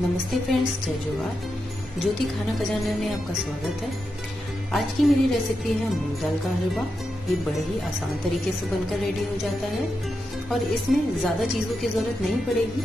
नमस्ते फ्रेंड्स जय जोहार। ज्योति खाना खजाना में आपका स्वागत है। आज की मेरी रेसिपी है मूंग दाल का हलवा। ये बड़े ही आसान तरीके से बनकर रेडी हो जाता है और इसमें ज़्यादा चीज़ों की ज़रूरत नहीं पड़ेगी।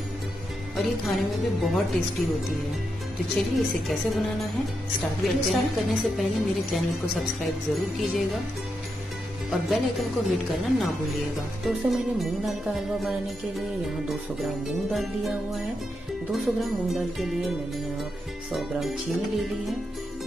और ये खाने में भी बहुत टेस्टी होती है। तो चलिए इसे कैसे बनाना है? स्टार्ट करते स्टार्ट करने से पहले मेरे चैनल को सब्सक्राइब ज़रूर कीजिएगा। और बेल आइकन को हिट करना ना भूलिएगा। दोस्तों मैंने मूंग दाल का हलवा बनाने के लिए यहाँ 200 ग्राम मूंग दाल लिया हुआ है। 200 ग्राम मूंग दाल के लिए मैंने यहाँ 100 ग्राम चीनी ले ली है।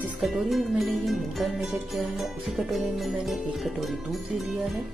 जिस कटोरी में मैंने ये मूंग दाल मेजर किया है, उसी कटोरी में मैंने एक कटोरी दूध ले लिया है।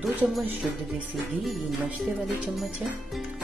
दो चम्मच शुद्ध देसी घी, ये नाश्ते वाली चम्मच है,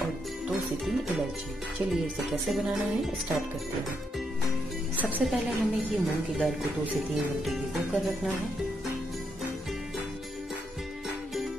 और दो से तीन इलायची। चलिए इसे कैसे बनाना है स्टार्ट करते हैं। सबसे पहले हमें ये मूंग की दाल को दो से तीन घंटे भिगो कर रखना है।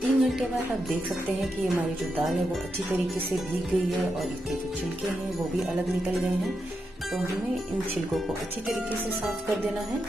तीन घंटे बाद आप देख सकते हैं कि हमारी जो दाल है वो अच्छी तरीके से भीग गई है और इसके जो छिलके हैं वो भी अलग निकल गए हैं। तो हमें इन छिलकों को अच्छी तरीके से साफ़ कर देना है।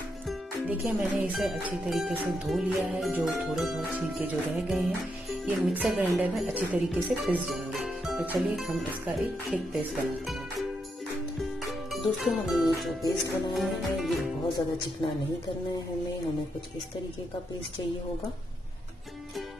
देखिए, मैंने इसे अच्छी तरीके से धो लिया है, जो थोड़े बहुत छिलके जो रह गए हैं, ये मिक्सर ग्राइंडर में अच्छी तरीके से पिस जाएँगे। तो चलिए, हम इसका एक थिक पेस्ट बनाते हैं। दोस्तों, हमने ये जो पेस्ट बनाया है, ये बहुत ज़्यादा चिकना नहीं करना है हमें। हमें कुछ इस तरीके का पेस्ट चाहिए होगा।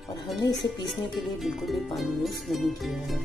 और हमने इसे पीसने के लिए बिल्कुल भी पानी यूज़ नहीं किया है।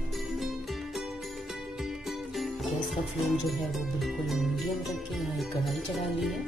गैस का फ्लेम जो है वो बिल्कुल मीडियम रख यहाँ एक कढ़ाई चढ़ा ली है।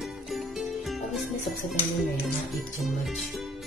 अब इसमें सबसे पहले मैं यहाँ एक चम्मच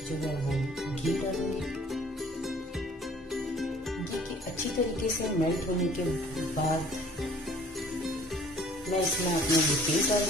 जो है वो घी डालूँगी। अच्छी तरीके से मेल्ट होने के बाद मैं इसमें अपना ये पेस्ट डाल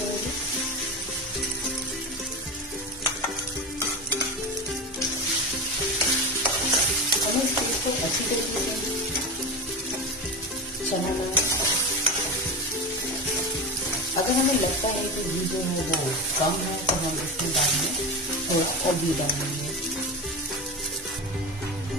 दूँगी अच्छी तरीके से चलाना है अगर हमें लगता है कि घी जो है वो कम है तो हम इसमें डालेंगे थोड़ा और घी डालेंगे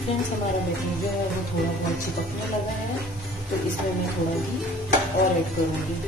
फ्रेंड्स हमारा बैटर जो है वो थोड़ा बहुत चिपकने लगा है तो इसमें मैं थोड़ा घी और ऐड करूँगी।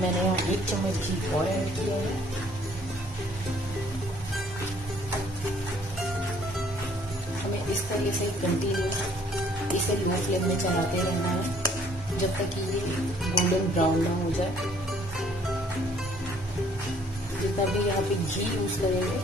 मैंने यहाँ एक चम्मच घी और ऐड किया है। इस तरीके से कंटिन्यू इसे लो फ्लेम में चलाते रहना है। जब तक ये गोल्डन ब्राउन ना हो जाए। जितना भी यहाँ पे घी यूज़ करेंगे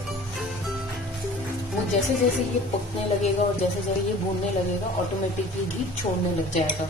वो जैसे जैसे ये पकने लगेगा और जैसे जैसे ये भूनने लगेगा ऑटोमेटिकली घी छोड़ने लग जाएगा।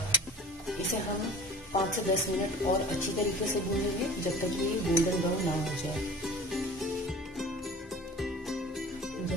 इसे हम पाँच से दस मिनट और अच्छी तरीके से भूनेंगे जब तक ये गोल्डन ब्राउन ना हो जाए।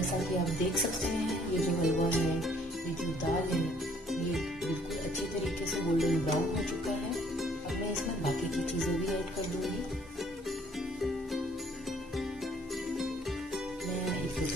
जैसा कि आप देख सकते हैं, ये जो हलवा है, ये जो दाल है, ये बिल्कुल अच्छी तरीके से गोल्डन ब्राउन हो चुका है। अब मैं इसमें बाकी की चीज़ें भी ऐड कर दूँगी। मैं ऐड कर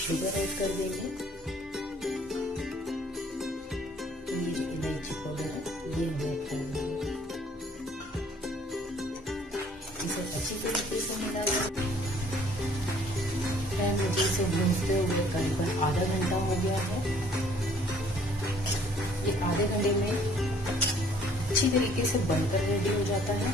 शुगर ऐड कर देंगे। मुझे इसे भूनते हुए करीबन आधा घंटा हो गया है। ये आधे घंटे में अच्छी तरीके से बनकर रेडी हो जाता है।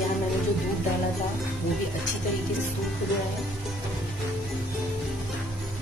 यहाँ मैंने जो दूध डाला था, वो भी अच्छी तरीके से सूख गया है।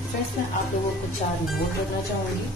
फ्रेंड्स मैं आप लोगों को चार नोट करना चाहूँगी।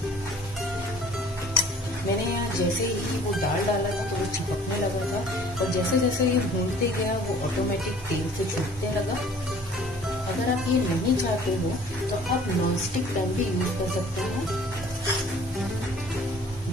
मैंने यहाँ जैसे ही वो दाल डाला था तो वो चिपकने लगा था, और जैसे जैसे ये भूनते गया, वो ऑटोमेटिक तेल से छूटने लगा। अगर आप ये नहीं चाहते हो तो आप नॉन स्टिक पैन भी यूज़ कर सकते हैं।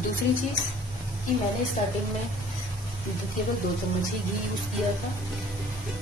दूसरी चीज़ कि मैंने स्टार्टिंग में केवल दो चम्मच ही घी यूज़ किया था,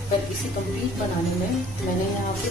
पर इसे कंप्लीट बनाने में मैंने यहाँ पे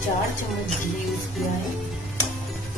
चार चम्मच घी यूज़ किया है।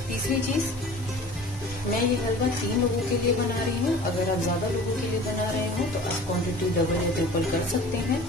तीसरी चीज़, मैं ये हलवा तीन लोगों के लिए बना रही हूँ। अगर आप ज़्यादा लोगों के लिए बना रहे हो तो आप क्वांटिटी डबल या ट्रिपल कर सकते हैं।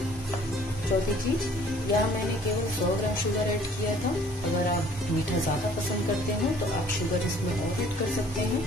चौथी चीज़, यहाँ मैंने केवल 100 ग्राम शुगर ऐड किया था। अगर आप मीठा ज़्यादा पसंद करते हो तो आप शुगर इसमें और ऐड कर सकते हैं।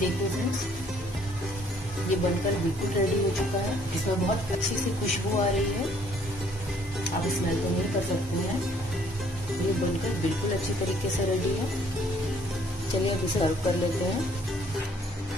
देखो फ्रेंड्स ये बनकर बिल्कुल रेडी हो चुका है। इसमें बहुत अच्छी सी खुशबू आ रही है। आप स्मेल तो नहीं कर सकते हैं। ये बनकर बिल्कुल अच्छी तरीके से रेडी है। चलिए अब इसे सर्व कर लेते हैं।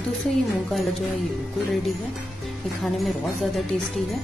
दोस्तों, ये मूंग का जो है, ये बिल्कुल रेडी है। ये खाने में बहुत ज़्यादा टेस्टी है।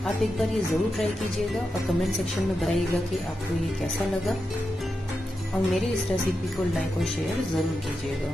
आप एक बार ये ज़रूर ट्राई कीजिएगा और कमेंट सेक्शन में बताइएगा कि आपको ये कैसा लगा। और मेरी इस रेसिपी को लाइक और शेयर ज़रूर कीजिएगा।